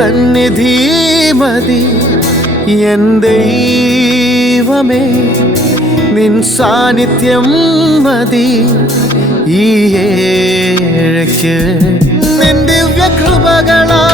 സന്നിധി മതി. എൻ ദൈവമേ നിൻ സാന്നിധ്യം മതി. ഈ ഏഴയ്ക്ക് നിൻ ദിവ്യകൃപകളാ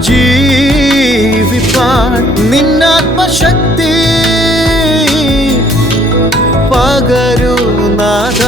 ജീവിപ്പാൻ നിന്നാത്മശക്തി പകരുനാഥ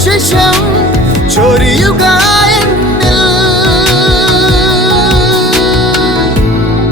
നിന്നാശിഷം ചൊരിയുക എന്നിൽ.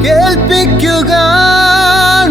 കേൾപ്പിക്കുക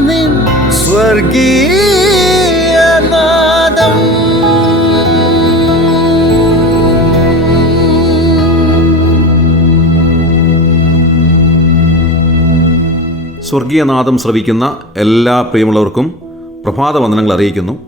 നിൻ സ്വർഗീയ നാദം. സ്വർഗീയനാദം ശ്രവിക്കുന്ന എല്ലാ പ്രിയമുള്ളവർക്കും പ്രഭാത വന്ദനങ്ങൾ അറിയിക്കുന്നു.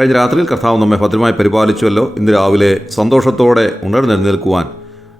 കഴിഞ്ഞ രാത്രിയിൽ കർത്താവ് നമ്മെ ഭദ്രമായി പരിപാലിച്ചുവല്ലോ. ഇന്ന് രാവിലെ സന്തോഷത്തോടെ ഉണർന്നെഴുന്നേൽക്കുവാൻ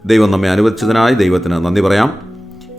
ദൈവം നമ്മെ അനുവദിച്ചതിനായി ദൈവത്തിന് നന്ദി പറയാം.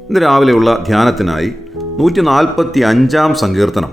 ഇന്ന് രാവിലെയുള്ള ധ്യാനത്തിനായി നൂറ്റി നാൽപ്പത്തി അഞ്ചാം സങ്കീർത്തനം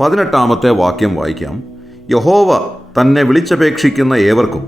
പതിനെട്ടാമത്തെ വാക്യം വായിക്കാം. യഹോവ തന്നെ വിളിച്ചപേക്ഷിക്കുന്ന ഏവർക്കും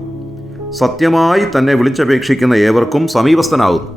സത്യമായി തന്നെ വിളിച്ചപേക്ഷിക്കുന്ന ഏവർക്കും സമീപസ്ഥനാകുന്നു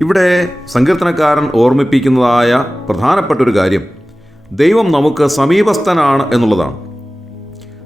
ഇവിടെ സങ്കീർത്തനക്കാരൻ ഓർമ്മിപ്പിക്കുന്നതായ പ്രധാനപ്പെട്ട ഒരു കാര്യം ദൈവം നമുക്ക് സമീപസ്ഥനാണ് എന്നുള്ളതാണ്.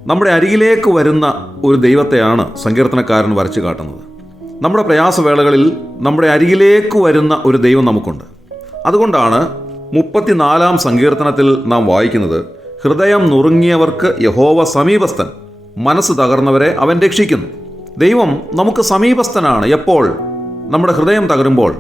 നമ്മുടെ അരികിലേക്ക് വരുന്ന ഒരു ദൈവത്തെയാണ് സങ്കീർത്തനക്കാരൻ വരച്ചു കാട്ടുന്നത്. നമ്മുടെ പ്രയാസവേളകളിൽ നമ്മുടെ അരികിലേക്ക് വരുന്ന ഒരു ദൈവം നമുക്കുണ്ട്. അതുകൊണ്ടാണ് മുപ്പത്തിനാലാം സങ്കീർത്തനത്തിൽ നാം വായിക്കുന്നത് ഹൃദയം നുറുങ്ങിയവർക്ക് യഹോവ സമീപസ്ഥൻ മനസ്സ് തകർന്നവരെ അവൻ രക്ഷിക്കുന്നു. ദൈവം നമുക്ക് സമീപസ്ഥനാണ്. എപ്പോൾ? നമ്മുടെ ഹൃദയം തകരുമ്പോൾ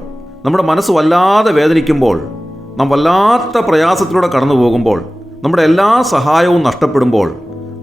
നമ്മുടെ മനസ്സ് വല്ലാതെ വേദനിക്കുമ്പോൾ നാം വല്ലാത്ത പ്രയാസത്തിലൂടെ കടന്നു പോകുമ്പോൾ നമ്മുടെ എല്ലാ സഹായവും നഷ്ടപ്പെടുമ്പോൾ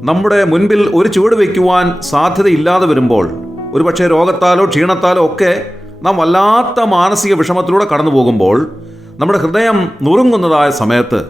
നമ്മുടെ മുൻപിൽ ഒരു ചുവട് വയ്ക്കുവാൻ സാധ്യതയില്ലാതെ വരുമ്പോൾ ഒരുപക്ഷെ രോഗത്താലോ ക്ഷീണത്താലോ ഒക്കെ നാം വല്ലാത്ത മാനസിക വിഷമത്തിലൂടെ കടന്നു പോകുമ്പോൾ നമ്മുടെ ഹൃദയം നുറുങ്ങുന്നതായ സമയത്ത്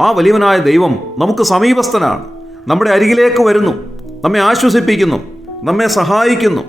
ആ വലിയവനായ ദൈവം നമുക്ക് സമീപസ്ഥനാണ്. നമ്മുടെ അരികിലേക്ക് വരുന്നു. നമ്മെ ആശ്വസിപ്പിക്കുന്നു. നമ്മെ സഹായിക്കുന്നു.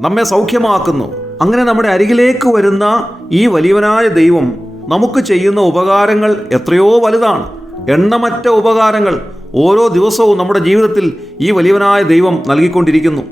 നമ്മെ സൗഖ്യമാക്കുന്നു. അങ്ങനെ നമ്മുടെ അരികിലേക്ക് വരുന്ന ഈ വലിയവനായ ദൈവം നമുക്ക് ചെയ്യുന്ന ഉപകാരങ്ങൾ എത്രയോ വലുതാണ്. എണ്ണമറ്റ ഉപകാരങ്ങൾ ഓരോ ദിവസവും നമ്മുടെ ജീവിതത്തിൽ ഈ വലിയവനായ ദൈവം നൽകിക്കൊണ്ടിരിക്കുന്നു.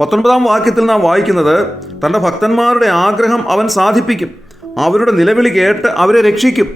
പത്തൊൻപതാം വാക്യത്തിൽ നാം വായിക്കുന്നത് തന്റെ ഭക്തന്മാരുടെ ആഗ്രഹം അവൻ സാധിപ്പിക്കും. അവരുടെ നിലവിളി കേട്ട് അവരെ രക്ഷിക്കും.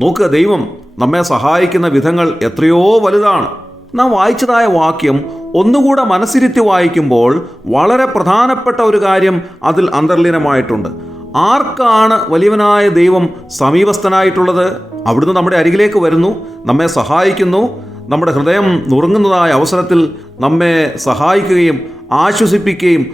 നോക്കുക ദൈവം നമ്മെ സഹായിക്കുന്ന വിധങ്ങൾ എത്രയോ വലുതാണ്. നാം വായിച്ചതായ വാക്യം ഒന്നുകൂടെ മനസ്സിരുത്തി വായിക്കുമ്പോൾ വളരെ പ്രധാനപ്പെട്ട ഒരു കാര്യം അതിൽ അന്തർലീനമായിട്ടുണ്ട്. ആർക്കാണ് വലിയവനായ ദൈവം സമീപസ്ഥനായിട്ടുള്ളത്? അവിടുന്ന് നമ്മുടെ അരികിലേക്ക് വരുന്നു നമ്മെ സഹായിക്കുന്നു നമ്മുടെ ഹൃദയം നുറുങ്ങുന്നതായ അവസരത്തിൽ നമ്മെ സഹായിക്കുകയും ആശ്വസിപ്പിക്കുകയും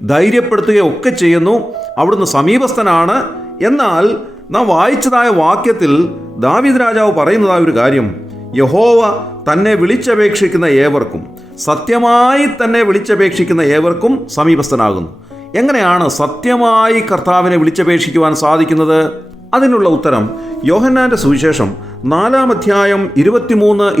ധൈര്യപ്പെടുത്തുകയും ഒക്കെ ചെയ്യുന്നു. അവിടുന്ന് സമീപസ്ഥനാണ്. എന്നാൽ നാം വായിച്ചതായ വാക്യത്തിൽ ദാവിദ് രാജാവ് പറയുന്നതായ ഒരു കാര്യം. യഹോവ തന്നെ വിളിച്ചപേക്ഷിക്കുന്ന ഏവർക്കും സത്യമായി തന്നെ വിളിച്ചപേക്ഷിക്കുന്ന ഏവർക്കും സമീപസ്ഥനാകുന്നു. എങ്ങനെയാണ് സത്യമായി കർത്താവിനെ വിളിച്ചപേക്ഷിക്കുവാൻ സാധിക്കുന്നത്? അതിനുള്ള ഉത്തരം യോഹന്നാന്റെ സുവിശേഷം നാലാം അധ്യായം ഇരുപത്തിമൂന്ന്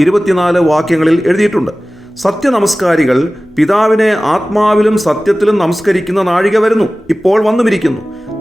ഇരുപത്തിനാല് വാക്യങ്ങളിൽ എഴുതിയിട്ടുണ്ട്. സത്യനമസ്കാരികൾ പിതാവിനെ ആത്മാവിലും സത്യത്തിലും നമസ്കരിക്കുന്ന നാഴിക വരുന്നു. ഇപ്പോൾ വന്നുമിരിക്കുന്നു.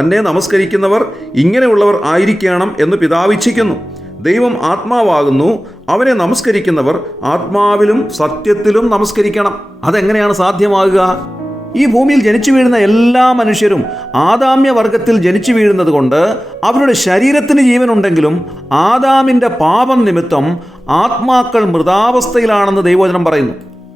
തന്നെ നമസ്കരിക്കുന്നവർ ഇങ്ങനെയുള്ളവർ ആയിരിക്കണം എന്ന് പിതാവ് ഇച്ഛിക്കുന്നു. ദൈവം ആത്മാവാകുന്നു. അവനെ നമസ്കരിക്കുന്നവർ ആത്മാവിലും സത്യത്തിലും നമസ്കരിക്കണം. അതെങ്ങനെയാണ് സാധ്യമാകുക? ഈ ഭൂമിയിൽ ജനിച്ചു വീഴുന്ന എല്ലാ മനുഷ്യരും ആദാമ്യ വർഗത്തിൽ ജനിച്ചു വീഴുന്നത് കൊണ്ട് അവരുടെ ശരീരത്തിന് ജീവനുണ്ടെങ്കിലും ആദാമിന്റെ പാപം നിമിത്തം ആത്മാക്കൾ മൃതാവസ്ഥയിലാണെന്ന് ദൈവവചനം പറയുന്നു.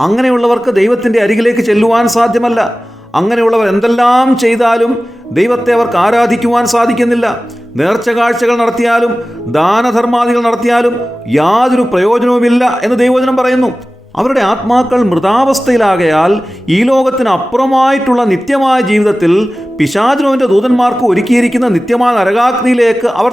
അങ്ങനെയുള്ളവർക്ക് ദൈവത്തിന്റെ അരികിലേക്ക് ചെല്ലുവാൻ സാധ്യമല്ല. അങ്ങനെയുള്ളവർ എന്തെല്ലാം ചെയ്താലും ദൈവത്തെ അവർക്ക് ആരാധിക്കുവാൻ സാധിക്കുന്നില്ല. നേർച്ച കാഴ്ചകൾ നടത്തിയാലും ദാനധർമാദികൾ നടത്തിയാലും യാതൊരു പ്രയോജനവുമില്ല എന്ന് ദൈവവചനം പറയുന്നു. അവരുടെ ആത്മാക്കൾ മൃതാവസ്ഥയിലാകയാൽ ഈ ലോകത്തിനപ്പുറമായിട്ടുള്ള നിത്യമായ ജീവിതത്തിൽ പിശാചിനോവിന്റെ ദൂതന്മാർക്ക് ഒരുക്കിയിരിക്കുന്ന നിത്യമായ നരകാഗ്നിയിലേക്ക് അവർ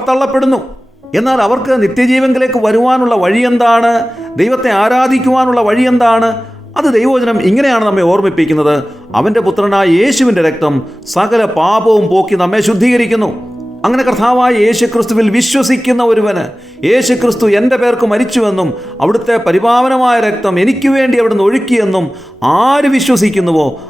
തള്ളപ്പെടുന്നു. എന്നാൽ അവർക്ക് നിത്യജീവങ്കിലേക്ക് വരുവാനുള്ള വഴി എന്താണ്? ദൈവത്തെ ആരാധിക്കുവാനുള്ള വഴി എന്താണ്? അത് ദൈവവചനം ഇങ്ങനെയാണ് നമ്മെ ഓർമ്മിപ്പിക്കുന്നത്. അവന്റെ പുത്രനായ യേശുവിന്റെ രക്തം സകല പാപവും പോക്കി നമ്മെ ശുദ്ധീകരിക്കുന്നു. അങ്ങനെ കർത്താവായ യേശുക്രിസ്തുവിൽ വിശ്വസിക്കുന്ന ഒരുവന് യേശുക്രിസ്തു എന്റെ പേർക്ക് മരിച്ചുവെന്നും അവിടുത്തെ പരിപാവനമായ രക്തം എനിക്ക് വേണ്ടി അവിടുന്ന് ഒഴുക്കിയെന്നും ആര് വിശ്വസിക്കുന്നുവോ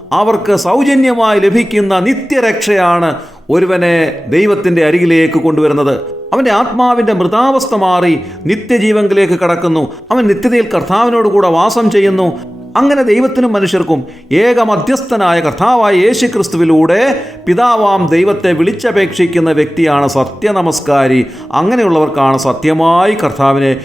അവർക്ക് സൗജന്യമായി ലഭിക്കുന്ന നിത്യരക്ഷയാണ് ഒരുവനെ ദൈവത്തിന്റെ അരികിലേക്ക് കൊണ്ടുവരുന്നത്. അവന്റെ ആത്മാവിന്റെ മൃതാവസ്ഥ മാറി നിത്യജീവങ്കിലേക്ക് കടക്കുന്നു. അവൻ നിത്യതയിൽ കർത്താവിനോട് കൂടെ വാസം ചെയ്യുന്നു. അങ്ങനെ ദൈവത്തിനും മനുഷ്യർക്കും ഏക മധ്യസ്ഥനായ കർത്താവായ യേശു ക്രിസ്തുവിലൂടെ പിതാവാം ദൈവത്തെ വിളിച്ചപേക്ഷിക്കുന്ന വ്യക്തിയാണ് സത്യനമസ്കാരി. അങ്ങനെയുള്ളവർക്കാണ് സത്യമായി കർത്താവിനെ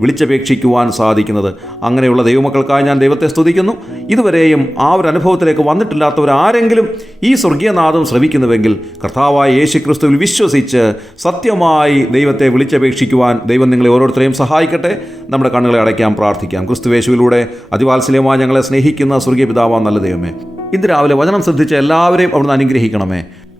വിളിച്ചപേക്ഷിക്കുവാൻ സാധിക്കുന്നത്. അങ്ങനെയുള്ള ദൈവമക്കൾക്കായി ഞാൻ ദൈവത്തെ സ്തുതിക്കുന്നു. ഇതുവരെയും ആ ഒരു അനുഭവത്തിലേക്ക് വന്നിട്ടില്ലാത്തവരാരെങ്കിലും ഈ സ്വർഗീയനാഥം ശ്രമിക്കുന്നുവെങ്കിൽ കർത്താവായ യേശു ക്രിസ്തുവിൽ വിശ്വസിച്ച് സത്യമായി ദൈവത്തെ വിളിച്ചപേക്ഷിക്കുവാൻ ദൈവം നിങ്ങളെ ഓരോരുത്തരെയും സഹായിക്കട്ടെ. നമ്മുടെ കണ്ണുകളെ അടയ്ക്കാം പ്രാർത്ഥിക്കാം. ക്രിസ്തുവേശുവിലൂടെ അതിവാത്സല്യമായി ഞങ്ങളെ സ്നേഹിക്കുന്ന സ്വർഗീയ പിതാവാ നല്ല ദൈവമേ. ഇന്ന് രാവിലെ വചനം ശ്രദ്ധിച്ച എല്ലാവരെയും അവിടുന്ന് അനുഗ്രഹിക്കണമേ.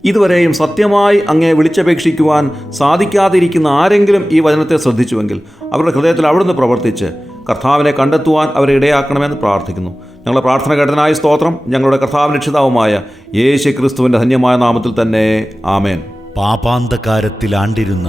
ഇതുവരെയും സത്യമായി അങ്ങേ വിളിച്ചപേക്ഷിക്കുവാൻ സാധിക്കാതിരിക്കുന്ന ആരെങ്കിലും ഈ വചനത്തെ ശ്രദ്ധിച്ചുവെങ്കിൽ അവരുടെ ഹൃദയത്തിൽ അവിടുന്ന് പ്രവർത്തിച്ച് കർത്താവിനെ കണ്ടെത്തുവാൻ അവരെ ഇടയാക്കണമെന്ന് പ്രാർത്ഥിക്കുന്നു. ഞങ്ങളുടെ പ്രാർത്ഥന കേട്ടതിനായ സ്തോത്രം ഞങ്ങളുടെ കർത്താവ് രക്ഷിതാവുമായ യേശു ക്രിസ്തുവിന്റെ ധന്യമായ നാമത്തിൽ തന്നെ ആമേൻ. പാപാന്തകാരത്തിലാണ്ടിരുന്ന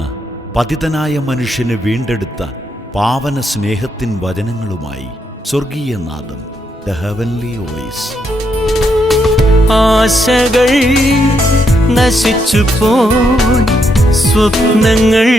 പതിതനായ മനുഷ്യന് വീണ്ടെടുത്ത പാവന സ്നേഹത്തിൻ വചനങ്ങളുമായി സ്വർഗീയ നാദം ആശകൾ നശിച്ചു പോയി സ്വപ്നങ്ങൾ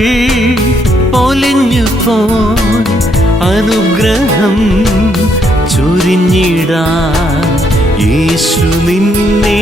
പൊലിഞ്ഞു പോയി അനുഗ്രഹം ചൊരിഞ്ഞിടാൻ യേശു നിന്നെ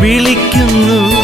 വിളിക്കുന്നു.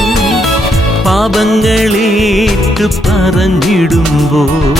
പാപങ്ങളേറ്റു പറഞ്ഞിടുമ്പോൾ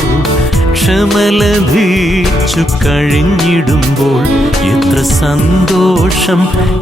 ക്ഷമലഭിച്ചു കഴിഞ്ഞിടുമ്പോൾ എത്ര സന്തോഷം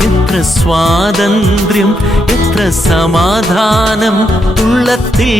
എത്ര സ്വാതന്ത്ര്യം എത്ര സമാധാനം ഉള്ളത്തിൽ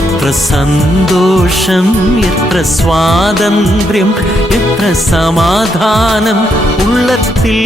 എത്ര സന്തോഷം എത്ര സ്വാതന്ത്ര്യം എത്ര സമാധാനം ഉള്ളത്തിൽ.